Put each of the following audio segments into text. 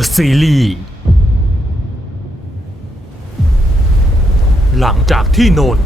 The Series หลังจากที่นน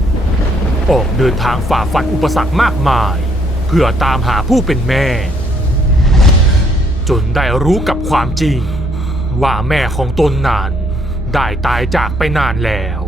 ออกเดินทางฝ่าฟันอุปสรรคมากมาย เพื่อตามหาผู้เป็นแม่ จนได้รู้กับความจริง ว่าแม่ของตนนั้นได้ตายจากไปนานแล้ว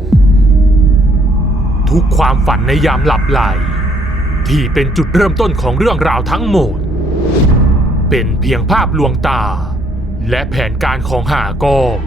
ทุกความฝันในยามหลับไหล ที่เป็นจุดเริ่มต้นของเรื่องราวทั้งหมด เป็นเพียงภาพลวงตา และแผนการของหากอม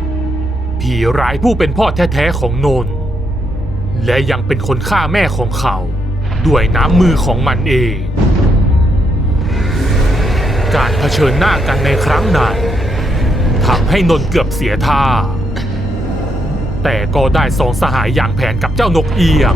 ผีร้ายผู้เป็นพ่อแท้ๆของนนท์และยังเป็นคนฆ่าแม่ของเขา ด้วยน้ำมือของมันเอง การเผชิญหน้ากันในครั้งนั้นทำให้นนท์เกือบเสียท่า แต่ก็ได้สองสหายอย่างแผนกับเจ้านกเอียง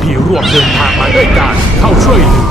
ที่ร่วมเดินทางมาด้วยกันเข้าช่วยเหลือ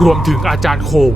รวมถึงอาจารย์คง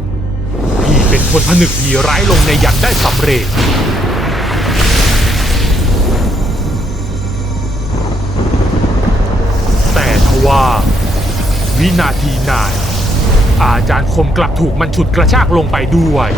เป็นคนผนึกผีร้ายลงในยันได้สำเร็จแต่ทว่า วินาทีนั้นอาจารย์คมกลับถูกมันฉุดกระชากลงไปด้วย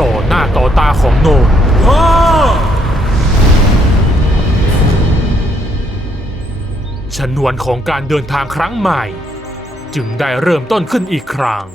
ต่อหน้าต่อตาของโนนชนวนของการเดินทางครั้งใหม่ จึงได้เริ่มต้นขึ้นอีกครั้ง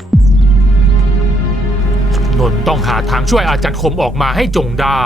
นนต้องหาทางช่วยอาจารย์คมออกมาให้จงได้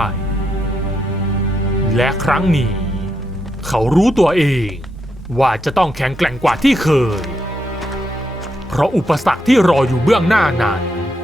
และครั้งนี้ เขารู้ตัวเอง ว่าจะต้องแข็งแกร่งกว่าที่เคย เพราะอุปสรรคที่รออยู่เบื้องหน้านั้น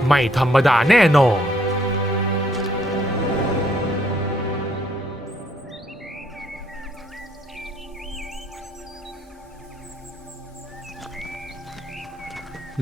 ไม่ธรรมดาแน่นอน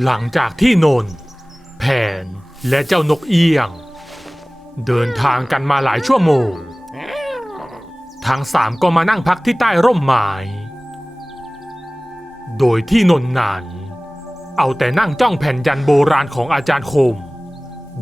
หลังจากที่นนแผน และเจ้านกเอี้ยง เดินทางกันมาหลายชั่วโมง ทั้งสามก็มานั่งพักที่ใต้ร่มไม้โดยที่นนันเอาแต่นั่งจ้องแผ่นยันโบราณของอาจารย์คม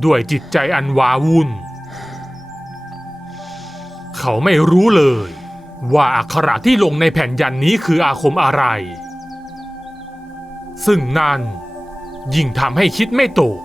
ด้วยจิตใจอันวาวุ่น เขาไม่รู้เลย ว่าอักขระที่ลงในแผ่นยันนี้คืออาคมอะไร ซึ่งนั่นยิ่งทำให้คิดไม่ตก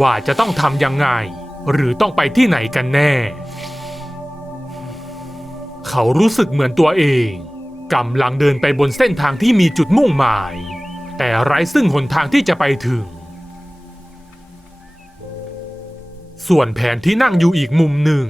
ว่าจะต้องทำยังไง หรือต้องไปที่ไหนกันแน่ เขารู้สึกเหมือนตัวเองกำลังเดินไปบนเส้นทางที่มีจุดมุ่งหมาย แต่ไร้ซึ่งหนทางที่จะไปถึง ส่วนแผนที่นั่งอยู่อีกมุมหนึ่ง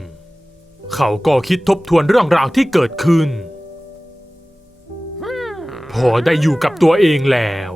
เขาก็คิดทบทวนเรื่องราวที่เกิดขึ้น พอได้อยู่กับตัวเองแล้ว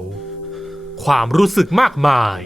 ความรู้สึกมากมาย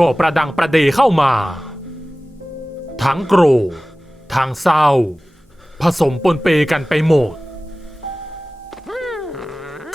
ก็ประดังประเดเข้ามา ทั้งโกรธทั้งเศร้า ผสมปนเปกันไปหมด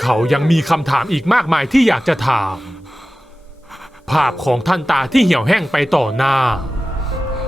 เขายังมีคำถามอีกมากมายที่อยากจะถาม ภาพของท่านตาที่เหี่ยวแห้งไปต่อหน้า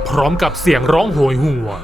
พร้อมกับเสียงร้องโหยหวน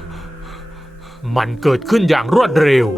มันเกิดขึ้นอย่างรวดเร็ว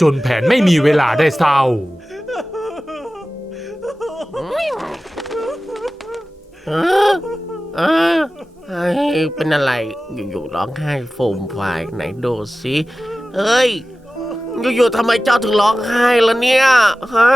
จนแผนไม่มีเวลาได้เศร้า เออเฮ้ยเป็นอะไรอยู่ๆร้องไห้โฟมไฟายไหนดูสิเฮ้ย อยู่ๆทำไมเจ้าถึงร้องไห้ล่ะเนี่ยฮะ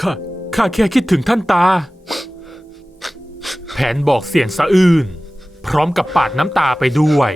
ข้าข้าแค่คิดถึงท่านตา แผนบอกเสียงสะอื้นพร้อมกับปาดน้ำตาไปด้วย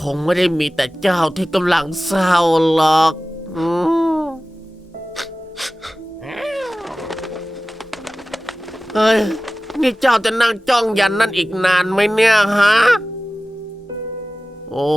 คงไม่ได้มีแต่เจ้าที่กำลังเศร้าหรอกอืม เฮ้ย นี่เจ้าจะนั่งจ้องยันนั่นอีกนานไหมเนี่ยฮะ โอ้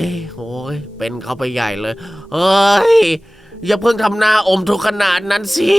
ยโอ้ย เป็นเขาไปใหญ่เลย เฮ้ย อย่าเพิ่งทำหน้าอมทุกข์ขนาดนั้นสิ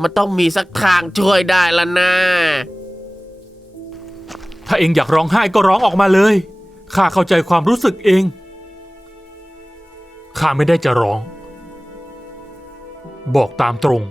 มันต้องมีสักทางช่วยได้ละนะ ถ้าเองอยากร้องไห้ก็ร้องออกมาเลย ข้าเข้าใจความรู้สึกเอง ข้าไม่ได้จะร้อง บอกตามตรง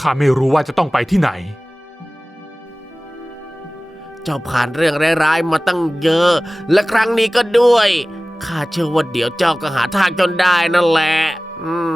ข้าไม่รู้ว่าจะต้องไปที่ไหน เจ้าผ่านเรื่องร้ายๆมาตั้งเยอะ และครั้งนี้ก็ด้วยข้าเชื่อว่าเดี๋ยวเจ้าก็หาทางจนได้นั่นแหละ อืม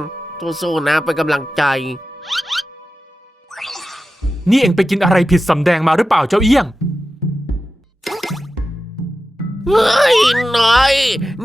สู้ๆนะเป็นกำลังใจ นี่เองไปกินอะไรผิดสำแดงมาหรือเปล่าเจ้าเอี้ยง เฮ้ยหน่อย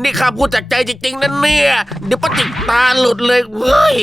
นี่ข้าพูดจากใจจริงๆนั่นเนี่ย เดี๋ยวปฏิกตาหลุดเลยเฮ้ย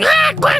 แง่กว่า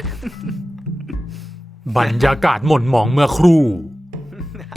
บรรยากาศหม่นหมองเมื่อครู่พ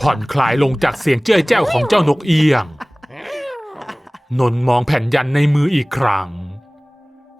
ผ่อนคลายลงจากเสียงเจ้ยแจ้วของเจ้านกเอียง นนมองแผ่นยันในมืออีกครั้ง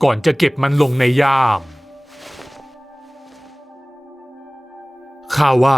ก่อนจะเก็บมันลงในย่ามข้าว่า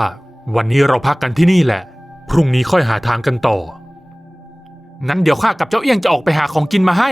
วันนี้เราพักกันที่นี่แหละ พรุ่งนี้ค่อยหาทางกันต่อ นั้นเดี๋ยวข้ากับเจ้าเอี้ยงจะออกไปหาของกินมาให้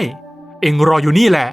เองรออยู่นี่แหละ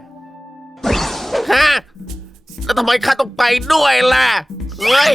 ฮะ แล้วทำไมข้าต้องไปด้วยล่ะ เฮ้ย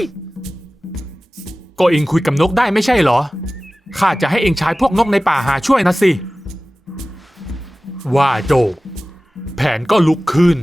ก็เองคุยกับนกได้ไม่ใช่เหรอ ข้าจะให้เองใช้พวกนกในป่าหาช่วยนะสิ ว่าโจกแผนก็ลุกขึ้น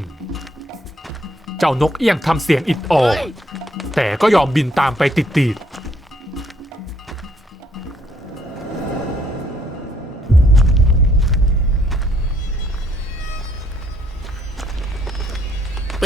เจ้านกเอี้ยงทำเสียงอิดออกเฮ้ยแต่ก็ยอมบินตามไปติดป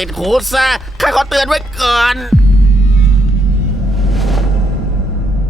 ิดหูซะข้าขอเตือนไว้ก่อน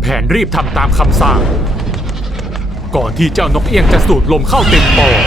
ผนรีบทำตามคำสั่ง ก่อนที่เจ้านกเอี้ยงจะสูดลมเข้าเต็มปอด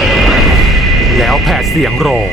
แล้วแผดเสียงร้อง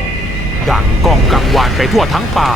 ดังก้องกังวานไปทั่วทั้งป่า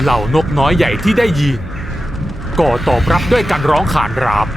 เหล่านกน้อยใหญ่ที่ได้ยิน ก็ตอบรับด้วยการร้องขานรับ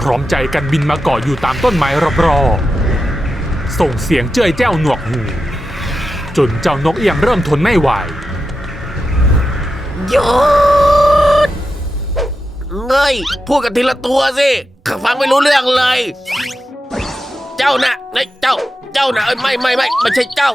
พร้อมใจกันบินมาเกาะอยู่ตามต้นไม้รอบๆส่งเสียงเจ้ยแจ้วหนวกหู จนเจ้านกเอียงเริ่มทนไม่ไหว หยุดเงยพูดกันทีละตัวสิข้าฟังไม่รู้เรื่องเลย เจ้าน่ะไอ้เจ้า เจ้าน่ะเอ้ยไม่ไม่ไม่ไม่ใช่เจ้า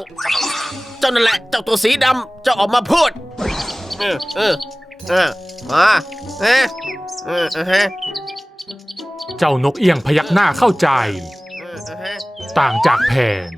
เจ้านั่นแหละ เจ้าตัวสีดำเจ้าออกมาพูด เออเออเออมาเออเออเออฮะเจ้านกเอียงพยักหน้าเข้าใจ เออเออฮะต่างจากแผน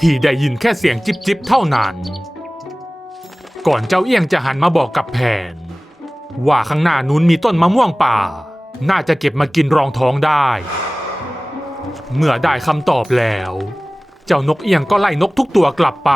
ที่ได้ยินแค่เสียงจิบจิบเท่านั้น ก่อนเจ้าเอี้ยงจะหันมาบอกกับแผน ว่าข้างหน้านู้นมีต้นมะม่วงป่า น่าจะเก็บมากินรองท้องได้ เมื่อได้คำตอบแล้ว เจ้านกเอี้ยงก็ไล่นกทุกตัวกลับไป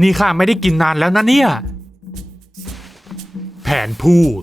นี่ข้าไม่ได้กินนานแล้วนะเนี่ย แผนพูด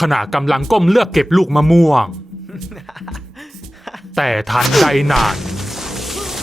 ขณะกำลังก้มเลือกเก็บลูกมะม่วง แต่ทันใดนั้น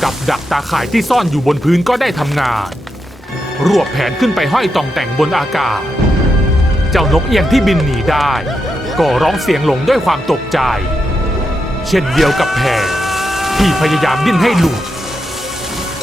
กับดักตาข่ายที่ซ่อนอยู่บนพื้นก็ได้ทำงาน รวบแผนขึ้นไปห้อยต่องแต่งบนอากาศ เจ้านกเอียงที่บินหนีได้ ก็ร้องเสียงหลงด้วยความตกใจ เช่นเดียวกับแผนที่พยายามดิ้นให้หลุด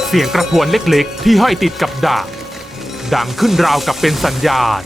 เสียงกระพวนเล็กๆ ที่ห้อยติดกับดัก ดังขึ้นราวกับเป็นสัญญาณ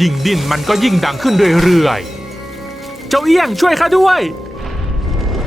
ยิ่งดิ้นมันก็ยิ่งดังขึ้นเรื่อยๆ เจ้าเอี้ยงช่วยข้าด้วย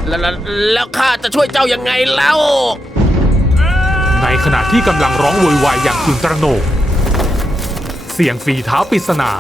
แล้วแล้วแล้วข้าจะช่วยเจ้ายังไงเล่าในขณะที่กำลังร้องโวยวายอย่างตื่นตระหนก เสียงฝีเท้าปริศนา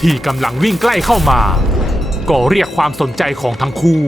ที่กำลังวิ่งใกล้เข้ามา ก็เรียกความสนใจของทั้งคู่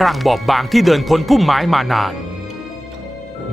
ร่างบอบบางที่เดินพ้นพุ่มไม้มานาน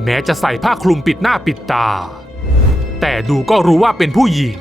แม้จะใส่ผ้าคลุมปิดหน้าปิดตา แต่ดูก็รู้ว่าเป็นผู้หญิง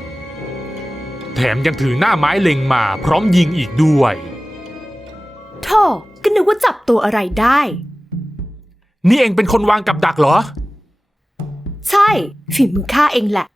แถมยังถือหน้าไม้เล็งมาพร้อมยิงอีกด้วย โธ่ก็นึกว่าจับตัวอะไรได้ นี่เองเป็นคนวางกับดักเหรอ ใช่ฝีมือข้าเองแหละ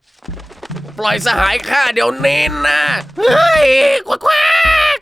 ปล่อยสหายข้าเดี๋ยวนี้นะเฮ้ยควักควัก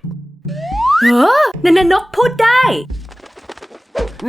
เฮ้อนันนนกพูดได้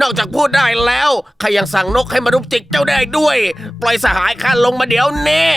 นอกจากพูดได้แล้วข้ายังสั่งนกให้มารุมจิกเจ้าได้ด้วย ปล่อยสหายข้าลงมาเดี๋ยวนี้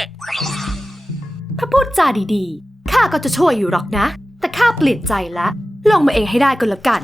ถ้าพูดจาดีๆ ข้าก็จะช่วยอยู่หรอกนะ แต่ข้าเปลี่ยนใจละ ลงมาเองให้ได้ก็แล้วกัน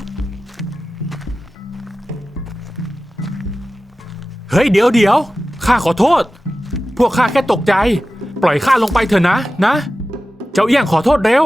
เฮ้ยเดี๋ยวเดี๋ยวข้าขอโทษ พวกข้าแค่ตกใจ ปล่อยข้าลงไปเถอะนะนะ เจ้าเอี้ยงขอโทษเร็ว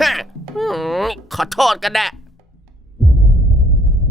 ฮะอืมขอโทษกันแดะ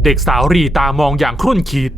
เด็กสาวรีตามองอย่างครุ่นคิด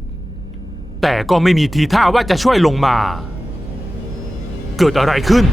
แต่ก็ไม่มีทีท่าว่าจะช่วยลงมา เกิดอะไรขึ้น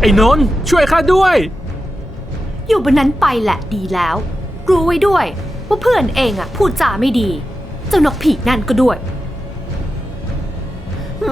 ไอ้นนท์ช่วยข้าด้วย อยู่บนนั้นไปแหละดีแล้ว รู้ไว้ด้วย ว่าเพื่อนเองอะพูดจาไม่ดี เจ้านกผีนั่นก็ด้วย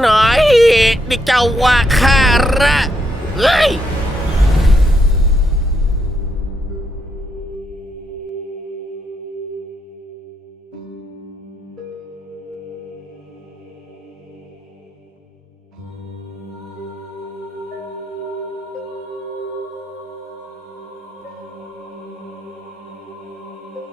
หน่อยนี่เจ้าว่าข้าละเฮ้ย